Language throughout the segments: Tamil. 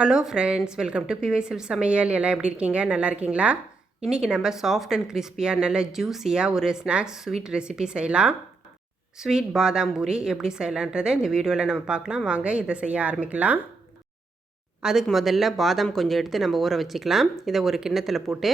ஹலோ ஃப்ரெண்ட்ஸ் வெல்கம் டு பிவை செல்ஃப் சமையல் எல்லாம் எப்படி இருக்கீங்க? நல்லா இருக்கீங்களா? இன்றைக்கி நம்ம சாஃப்ட் அண்ட் கிறிஸ்பியாக நல்ல ஜூஸியாக ஒரு ஸ்நாக்ஸ் ஸ்வீட் ரெசிபி செய்யலாம். ஸ்வீட் பாதாம் பூரி எப்படி செய்யலான்றதை இந்த வீடியோவில் நம்ம பார்க்கலாம். வாங்க இதை செய்ய ஆரம்பிக்கலாம். அதுக்கு முதல்ல பாதாம் கொஞ்சம் எடுத்து நம்ம ஊற வச்சுக்கலாம். இதை ஒரு கிண்ணத்தில் போட்டு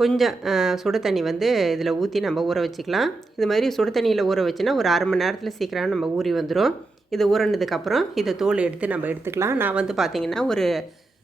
கொஞ்சம் சுடு தண்ணி வந்து இதில் ஊற்றி நம்ம ஊற வச்சுக்கலாம். இது மாதிரி சுடு தண்ணியில் ஊற வச்சுன்னா ஒரு அரை மணி நேரத்தில் சீக்கிரம் நம்ம ஊறி வந்துடும் இது ஊறினதுக்கப்புறம் இதை தோல் எடுத்து நம்ம எடுத்துக்கலாம். நான் வந்து பார்த்திங்கன்னா ஒரு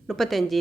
முப்பத்தஞ்சு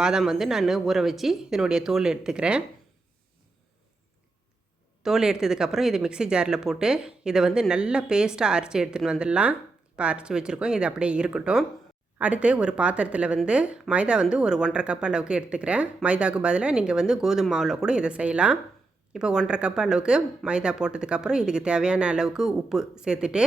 பாதாம் வந்து நான் ஊற வச்சு இதனுடைய தோல் எடுத்துக்கிறேன். தோல் எடுத்ததுக்கப்புறம் இது மிக்ஸி ஜாரில் போட்டு இதை வந்து நல்லா பேஸ்ட்டாக அரைச்சி எடுத்துகிட்டு வந்துடலாம். இப்போ அரைச்சி வச்சுருக்கோம். இது அப்படியே இருக்கட்டும். அடுத்து ஒரு பாத்திரத்தில் வந்து மைதா வந்து ஒரு ஒன்றரை கப் அளவுக்கு எடுத்துக்கிறேன். மைதாவுக்கு பதிலாக நீங்கள் வந்து கோதுமை மாவில் கூட இதை செய்யலாம். இப்போ ஒன்றரை கப் அளவுக்கு மைதா போட்டதுக்கப்புறம் இதுக்கு தேவையான அளவுக்கு உப்பு சேர்த்துட்டு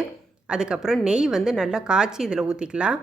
அதுக்கப்புறம் நெய் வந்து நல்லா காய்ச்சி இதில் ஊற்றிக்கலாம்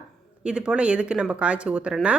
இது போல் எதுக்கு நம்ம காய்ச்சி ஊற்றுறோன்னா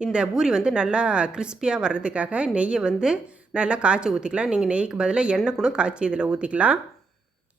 இந்த பூரி வந்து நல்லா கிறிஸ்பியாக வர்றதுக்காக நெய்யை வந்து நல்லா காய்ச்சி ஊற்றிக்கலாம் நீங்கள் நெய்க்கு பதிலாக எண்ணெய் கூட காய்ச்சி இதில் ஊற்றிக்கலாம்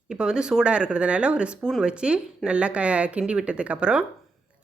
இப்போ வந்து சூடாக இருக்கிறதுனால ஒரு ஸ்பூன் வச்சு நல்லா க கிண்டி விட்டதுக்கப்புறம்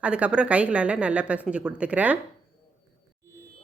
அதுக்கப்புறம் கைகளால் நல்லா பிசைஞ்சு கொடுத்துக்கிறேன்.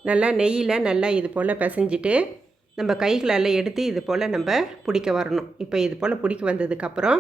நல்லா நெய்யில் நல்லா இது போல் பிசைஞ்சிட்டு நம்ம கைகளால் எடுத்து இது போல் நம்ம பிடிக்க வரணும். இப்போ இது போல் பிடிக்க வந்ததுக்கப்புறம்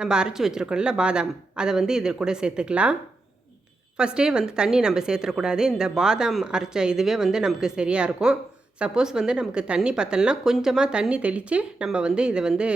நம்ம அரைச்சி வச்சுருக்கோம்ல பாதாம் அதை வந்து இது கூட சேர்த்துக்கலாம். ஃபஸ்ட்டே வந்து தண்ணி நம்ம சேர்த்துடக்கூடாது இந்த பாதாம் அரைச்ச இதுவே வந்து நமக்கு சரியாக இருக்கும். சப்போஸ் வந்து நமக்கு தண்ணி பத்தலைனா கொஞ்சமாக தண்ணி தெளித்து நம்ம வந்து இதை வந்து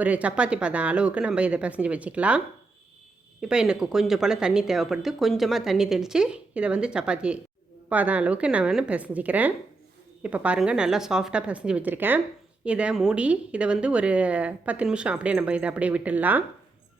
ஒரு சப்பாத்தி பதம் அளவுக்கு நம்ம இதை பிசைஞ்சு வச்சுக்கலாம். இப்போ எனக்கு கொஞ்சம் போல் தண்ணி தேவைப்படுது. கொஞ்சமாக தண்ணி தெளித்து இதை வந்து சப்பாத்தி பாதம் அளவுக்கு நான் வேணும் பிசைஞ்சிக்கிறேன். இப்போ பாருங்கள் நல்லா சாஃப்டாக பிசைஞ்சு வச்சுருக்கேன். இதை மூடி இதை வந்து ஒரு பத்து நிமிஷம் அப்படியே நம்ம இதை அப்படியே விட்டுடலாம்.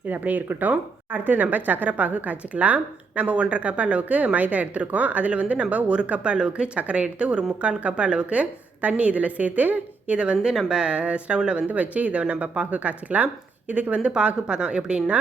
இது அப்படியே இருக்கட்டும். அடுத்து நம்ம சக்கரை பாகு காய்ச்சிக்கலாம். நம்ம ஒன்றரை கப் அளவுக்கு மைதா எடுத்துருக்கோம். அதில் வந்து நம்ம ஒரு கப் அளவுக்கு சக்கரை எடுத்து ஒரு முக்கால் கப் அளவுக்கு தண்ணி இதில் சேர்த்து இதை வந்து நம்ம ஸ்டவ்வில் வந்து வச்சு இதை நம்ம பாகு காய்ச்சிக்கலாம். இதுக்கு வந்து பாகு பதம் எப்படின்னா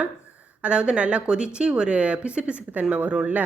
அதாவது நல்லா கொதித்து ஒரு பிசுபிசுப்பு தன்மை வரும்ல?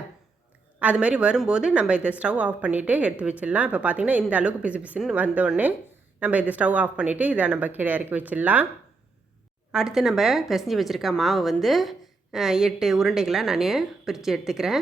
அது மாதிரி வரும்போது நம்ம இதை ஸ்டவ் ஆஃப் பண்ணிவிட்டு எடுத்து வச்சிடலாம். இப்போ பார்த்திங்கன்னா இந்த அளவுக்கு பிசு பிசுன்னு வந்தோடனே நம்ம இதை ஸ்டவ் ஆஃப் பண்ணிவிட்டு இதை நம்ம கீழே இறக்கி வச்சிடலாம். அடுத்து நம்ம பிசைஞ்சு வச்சுருக்க மாவை வந்து எட்டு உருண்டைகளாக நான் பிரித்து எடுத்துக்கிறேன்.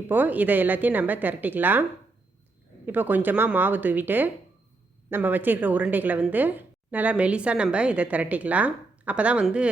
இப்போது இதை எல்லாத்தையும் நம்ம திரட்டிக்கலாம். இப்போ கொஞ்சமாக மாவு தூவிட்டு நம்ம வச்சுருக்கிற உருண்டைகளை வந்து நல்லா மெலிசாக நம்ம இதை திரட்டிக்கலாம். அப்போ தான் வந்து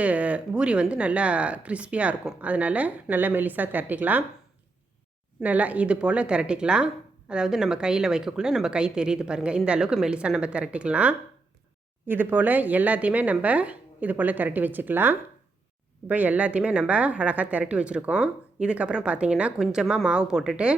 பூரி வந்து நல்லா கிறிஸ்பியாக இருக்கும். அதனால் நல்லா மெலிசாக திரட்டிக்கலாம். நல்லா இது போல் திரட்டிக்கலாம். அதாவது நம்ம கையில் வைக்கக்குள்ளே நம்ம கை தெரியுது பாருங்கள் இந்த அளவுக்கு மெலிசாக நம்ம திரட்டிக்கலாம். இது போல் எல்லாத்தையுமே நம்ம இது போல் திரட்டி வச்சுக்கலாம். இப்போ எல்லாத்தையுமே நம்ம அழகாக திரட்டி வச்சுருக்கோம். இதுக்கப்புறம் பார்த்தீங்கன்னா கொஞ்சமாக மாவு போட்டுட்டு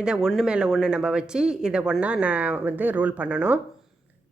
இதை ஒன்று மேலே ஒன்று நம்ம வச்சு இதை ஒன்றா நான் வந்து ரோல் பண்ணணும்.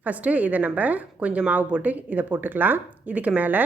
ஃபஸ்ட்டு இதை நம்ம கொஞ்சம் மாவு போட்டு இதை போட்டுக்கலாம். இதுக்கு மேலே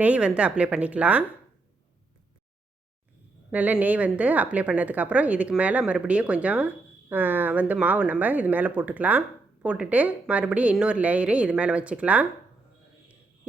நெய் வந்து அப்ளை பண்ணிக்கலாம். நல்ல நெய் வந்து அப்ளை பண்ணதுக்கப்புறம் இதுக்கு மேலே மறுபடியும் கொஞ்சம் வந்து மாவு நம்ம இது மேலே போட்டுக்கலாம். போட்டுட்டு மறுபடியும் இன்னொரு லேயரும் இது மேலே வச்சுக்கலாம்.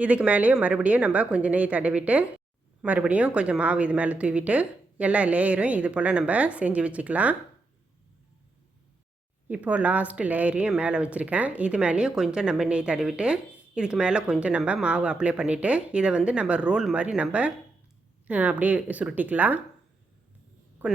இதுக்கு மேலேயும் மறுபடியும் நம்ம கொஞ்சம் நெய் தடவிட்டு மறுபடியும் கொஞ்சம் மாவு இது மேலே தூவிட்டு எல்லா லேயரும் இது போல் நம்ம செஞ்சு வச்சுக்கலாம். இப்போது லாஸ்ட்டு லேயரையும் மேலே வச்சுருக்கேன். இது மேலேயும் கொஞ்சம் நம்ம நெய் தடவிட்டு இதுக்கு மேலே கொஞ்சம் நம்ம மாவு அப்ளை பண்ணிவிட்டு இதை வந்து நம்ம ரோல் மாதிரி நம்ம அப்படியே சுருட்டிக்கலாம்.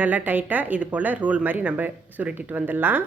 நல்லா டைட்டாக இது போல் ரோல் மாதிரி நம்ம சுருட்டிட்டு வந்துடலாம்.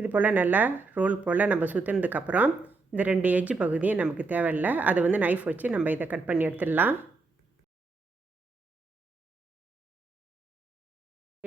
இது போல் நல்லா ரோல் போல் நம்ம சுற்றுனதுக்கப்புறம் இந்த ரெண்டு எஜ்ஜு பகுதியும் நமக்கு தேவையில்லை. அதை வந்து நைஃப் வச்சு நம்ம இதை கட் பண்ணி எடுத்துடலாம்.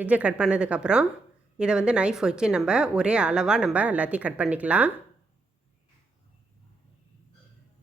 எஜ்ஜை கட் பண்ணதுக்கப்புறம் இதை வந்து நைஃப் வச்சு நம்ம ஒரே அளவாக நம்ம எல்லாத்தையும் கட் பண்ணிக்கலாம்.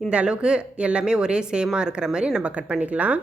இந்த அளவுக்கு எல்லாமே ஒரே சேமாக இருக்கிற மாதிரி நம்ம கட் பண்ணிக்கலாம்.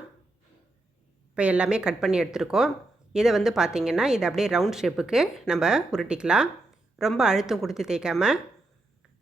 இப்போ எல்லாமே கட் பண்ணி எடுத்துருக்கோம். இதை வந்து பார்த்திங்கன்னா இதை அப்படியே ரவுண்ட் ஷேப்புக்கு நம்ம உருட்டிக்கலாம். ரொம்ப அழுத்தம் கொடுத்து தேய்க்காம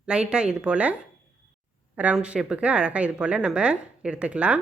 லைட்டாக இது போல் ரவுண்ட் ஷேப்புக்கு அழகாக இது போல் நம்ம எடுத்துக்கலாம்.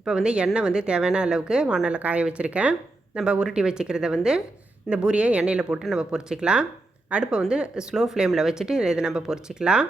இப்போ வந்து எண்ணெய் வந்து தேவையான அளவுக்கு வானலில் காய வச்சுருக்கேன். நம்ம உருட்டி வச்சுக்கிறத வந்து இந்த பூரியை எண்ணெயில் போட்டு நம்ம பொரிச்சிக்கலாம். அடுப்பை வந்து ஸ்லோ ஃப்ளேமில் வச்சுட்டு இதை நம்ம பொரிச்சிக்கலாம்.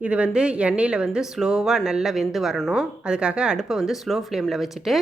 இது வந்து எண்ணெயில் வந்து ஸ்லோவாக நல்லா வெந்து வரணும். அதுக்காக அடுப்பை வந்து ஸ்லோ ஃப்ளேமில் வச்சுட்டு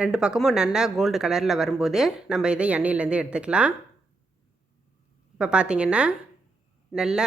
ரெண்டு பக்கமும் நல்லா கோல்டு கலரில் வரும்போது நம்ம இதை எண்ணெயிலேருந்து எடுத்துக்கலாம். இப்போ பார்த்திங்கன்னா நல்லா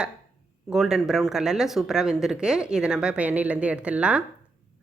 கோல்டன் ப்ரௌன் கலரில் சூப்பராக வெந்திருக்கு. இதை நம்ம இப்போ எண்ணெயிலேருந்து எடுத்துடலாம்.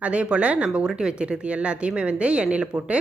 அதே போல் நம்ம உருட்டி வச்சுருக்கிறது எல்லாத்தையுமே வந்து எண்ணெயில் போட்டு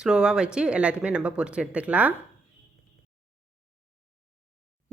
ஸ்லோவாக வச்சு எல்லாத்தையுமே நம்ம பொரித்து எடுத்துக்கலாம்.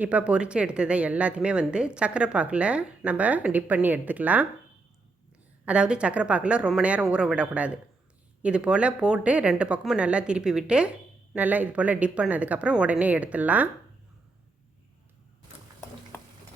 இப்போ பொறிச்சு எடுத்ததை எல்லாத்தையுமே வந்து சக்கரை பாக்கில் நம்ம டிப் பண்ணி எடுத்துக்கலாம். அதாவது சக்கரை பாக்கில் ரொம்ப நேரம் ஊற விடக்கூடாது. இது போல் போட்டு ரெண்டு பக்கமும் நல்லா திருப்பி விட்டு நல்லா இது போல் டிப் பண்ணதுக்கப்புறம் உடனே எடுத்துடலாம்.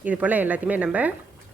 இது போல் எல்லாத்தையுமே நம்ம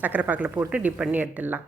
சக்கரை பாக்கில் போட்டு டிப் பண்ணி எடுத்துடலாம்.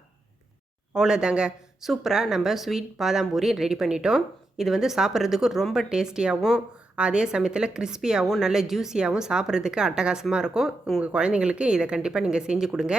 அவ்வளோதாங்க சூப்பராக நம்ம ஸ்வீட் பாதாம் பூரி ரெடி பண்ணிட்டோம். இது வந்து சாப்பிட்றதுக்கு ரொம்ப டேஸ்டியாகவும் அதே சமயத்தில் கிறிஸ்பியாகவும் நல்ல ஜூஸியாகவும் சாப்பிட்றதுக்கு அட்டகாசமாக இருக்கும். உங்கள் குழந்தைங்களுக்கு இதை கண்டிப்பாக நீங்கள் செஞ்சு கொடுங்க.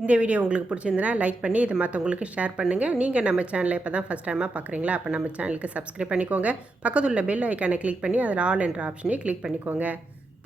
இந்த வீடியோ உங்களுக்கு பிடிச்சிருந்தனா லைக் பண்ணி இதை மற்றவங்களுக்கு ஷேர் பண்ணுங்கள் நீங்கள் நம்ம சேனலை இப்போ தான் ஃபஸ்ட் டைமாக பார்க்குறீங்களா அப்போ நம்ம சேனலுக்கு சப்ஸ்கிரைப் பண்ணிக்கோங்க. பக்கத்தில் உள்ள பெல் ஐக்கானை கிளிக் பண்ணி அதில் ஆல் என்ற ஆப்ஷனையும் கிளிக் பண்ணிக்கோங்க.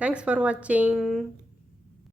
தேங்க்ஸ் ஃபார் வாட்சிங்